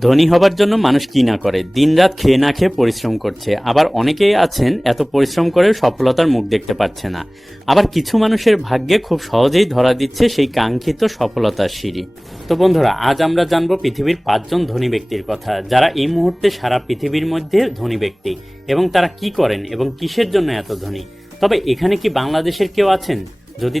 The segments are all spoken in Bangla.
ধনী হবার জন্য মানুষ কি না করে? দিনরাত খেয়ে না খেয়ে পরিশ্রম করছে। আবার অনেকেই আছেন, এত পরিশ্রম করে সফলতার মুখ দেখতে পাচ্ছে না। আবার কিছু মানুষের ভাগ্যে খুব সহজেই ধরা দিচ্ছে সেই কাঙ্ক্ষিত সফলতার সিঁড়ি। তো বন্ধুরা, আজ আমরা জানব পৃথিবীর পাঁচজন ধনী ব্যক্তির কথা, যারা এই মুহূর্তে সারা পৃথিবীর মধ্যে ধনী ব্যক্তি। এবং তারা কি করেন এবং কিসের জন্য এত ধনী? তবে এখানে কি বাংলাদেশের কেউ আছেন? যদি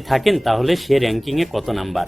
থাকেন, তাহলে সে র্যাঙ্কিংয়ে কত নাম্বার?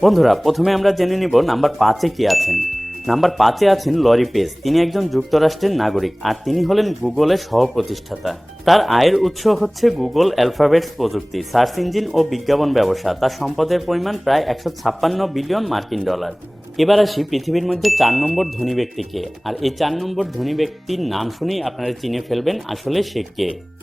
বন্ধুরা, প্রথমে আমরা জেনে নিব নাম্বার পাঁচে কি আছেন। নাম্বার পাঁচে আছেন লরি পেজ। তিনি একজন যুক্তরাষ্ট্রের নাগরিক আর তিনি হলেন গুগলের সহ প্রতিষ্ঠাতা তার আয়ের উৎস হচ্ছে গুগল অ্যালফাবেটস প্রযুক্তি, সার্চ ইঞ্জিন ও বিজ্ঞাপন ব্যবসা। তার সম্পদের পরিমাণ প্রায় একশো ছাপ্পান্ন বিলিয়ন মার্কিন ডলার। এবার আসি পৃথিবীর মধ্যে চার নম্বর ধনী ব্যক্তিকে। আর এই চার নম্বর ধনী ব্যক্তির নাম শুনেই আপনারা চিনে ফেলবেন আসলে সে কে।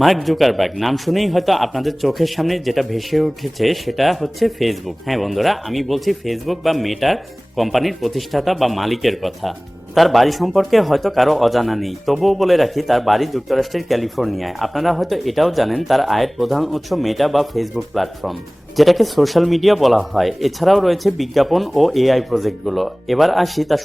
মার্ক জুকারবার্গ নাম শুনেই হয়তো আপনাদের চোখের সামনে যেটা ভেসে উঠেছে সেটা হচ্ছে ফেসবুক হ্যাঁ বন্ধুরা, আমি বলছি ফেসবুক বা মেটার কোম্পানির প্রতিষ্ঠাতা বা মালিকের কথা। তার বাড়ি সম্পর্কে হয়তো কারও অজানা নেই। তবুও বলে রাখি, তার বাড়ি যুক্তরাষ্ট্রের ক্যালিফোর্নিয়ায়। আপনারা হয়তো এটাও জানেন, তার আয়ের প্রধান উৎস মেটা বা ফেসবুক প্ল্যাটফর্ম যেটাকে সোশ্যাল মিডিয়া বলা হয়। এছাড়াও রয়েছে বিজ্ঞাপন ও এআই প্রজেক্টগুলো এবার আসি তার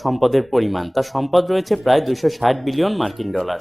সম্পদের পরিমাণ। তার সম্পদ রয়েছে প্রায় দুশো ষাট বিলিয়ন মার্কিন ডলার।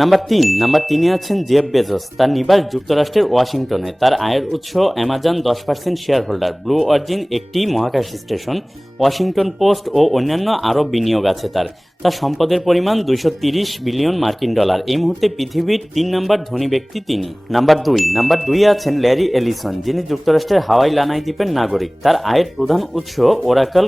নাম্বার তিন, নাম্বার তিনে আছেন জেফ বেজোস। তার নিবাস যুক্তরাষ্ট্রের ওয়াশিংটনে। তার আয়ের উৎস অ্যামাজন দশ percent share holder Blue Origin একটি মহাকাশ স্টেশন, ওয়াশিংটন পোস্ট ও অন্যান্য আরও বিনিয়োগ আছে তার। তার সম্পদের পরিমাণ দুইশো তিরিশ বিলিয়ন মার্কিন ডলার। এই মুহূর্তে পৃথিবীর তিন নম্বর ধনী ব্যক্তি তিনি। নাম্বার দুই নাম্বার দুই আছেন ল্যারি এলিসন, যিনি যুক্তরাষ্ট্রের হাওয়াই লানাই দ্বীপের নাগরিক। তার আয়ের প্রধান উৎস ওরাকল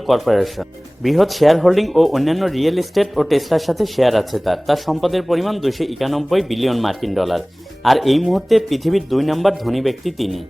কর্পোরেশন। বৃহৎ শেয়ার হোল্ডিং ও অন্যান্য রিয়েল এস্টেট ও টেসলার সাথে শেয়ার আছে তার। তার সম্পদের পরিমাণ দুইশো একানব্বই বিলিয়ন মার্কিন ডলার। আর এই মুহূর্তে পৃথিবীর দুই নম্বর ধনী ব্যক্তি তিনি।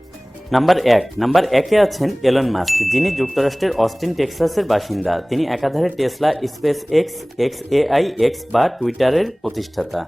নাম্বার এক। নাম্বার একে আছেন এলন মাস্ক, যিনি যুক্তরাষ্ট্রের অস্টিন, টেক্সাসের বাসিন্দা। তিনি একাধারে Tesla SpaceX X AI, X বা টুইটারের প্রতিষ্ঠাতা।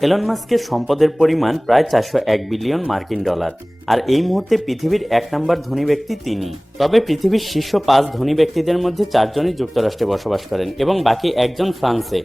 এলন মাস্কের সম্পদের পরিমাণ প্রায় চারশো এক বিলিয়ন মার্কিন ডলার। আর এই মুহূর্তে পৃথিবীর এক নম্বর ধনী ব্যক্তি তিনি। তবে পৃথিবীর শীর্ষ পাঁচ ধনী ব্যক্তিদের মধ্যে চারজনই যুক্তরাষ্ট্রে বসবাস করেন এবং বাকি একজন ফ্রান্সে।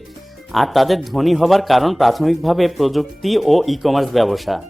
আর তাদের ধনী হবার কারণ প্রাথমিকভাবে প্রযুক্তি ও ই কমার্স ব্যবসা।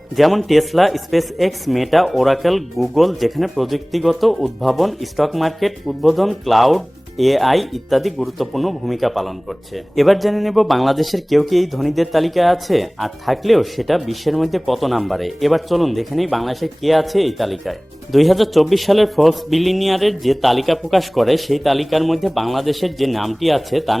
যেমন Tesla SpaceX Meta, Oracle, Google, যেখানে প্রযুক্তিগত উদ্ভাবন, স্টক মার্কেট, উদ্বোধন, ক্লাউড, এআই ইত্যাদি গুরুত্বপূর্ণ ভূমিকা পালন করছে। এবার জেনে নেব বাংলাদেশের কেউ কি এই ধনীদের তালিকায় আছে? আর থাকলেও সেটা বিশ্বের মধ্যে কত নাম্বারে? এবার চলুন দেখে নেই বাংলাদেশে কে আছে এই তালিকায়। দুই হাজার চব্বিশ সালের ফোর্বস বিলিনিয়ারের যে তালিকা প্রকাশ করে, সেই তালিকার মধ্যে বাংলাদেশের যে নামটি আছে, তার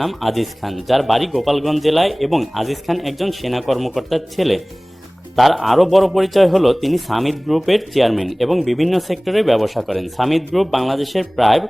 নাম আজিজ খান, যার বাড়ি গোপালগঞ্জ জেলায় এবং আজিজ খান একজন সেনা কর্মকর্তার ছেলে। তার আরও বড় পরিচয় হলো তিনি সামিত গ্রুপের চেয়ারম্যান এবং বিভিন্ন সেক্টরে ব্যবসা করেন। সামিত গ্রুপ বাংলাদেশের প্রায়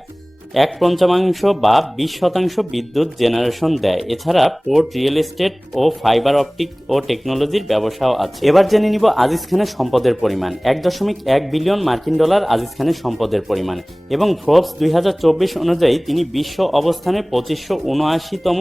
এক পঞ্চমাংশ বা বিশ শতাংশ বিদ্যুৎ জেনারেশন দেয়। এছাড়া পোর্ট রিয়েল এস্টেট ও ফাইবার অপটিক ও টেকনোলজির ব্যবসাও আছে। এবার জেনে নিব আজিজ খানের সম্পদের পরিমাণ। এক দশমিক এক বিলিয়ন মার্কিন ডলার আজিজ খানের সম্পদের পরিমাণ এবং ফোর্বস দুই হাজার চব্বিশ অনুযায়ী তিনি বিশ্ব অবস্থানে পঁচিশশো উনআশিতম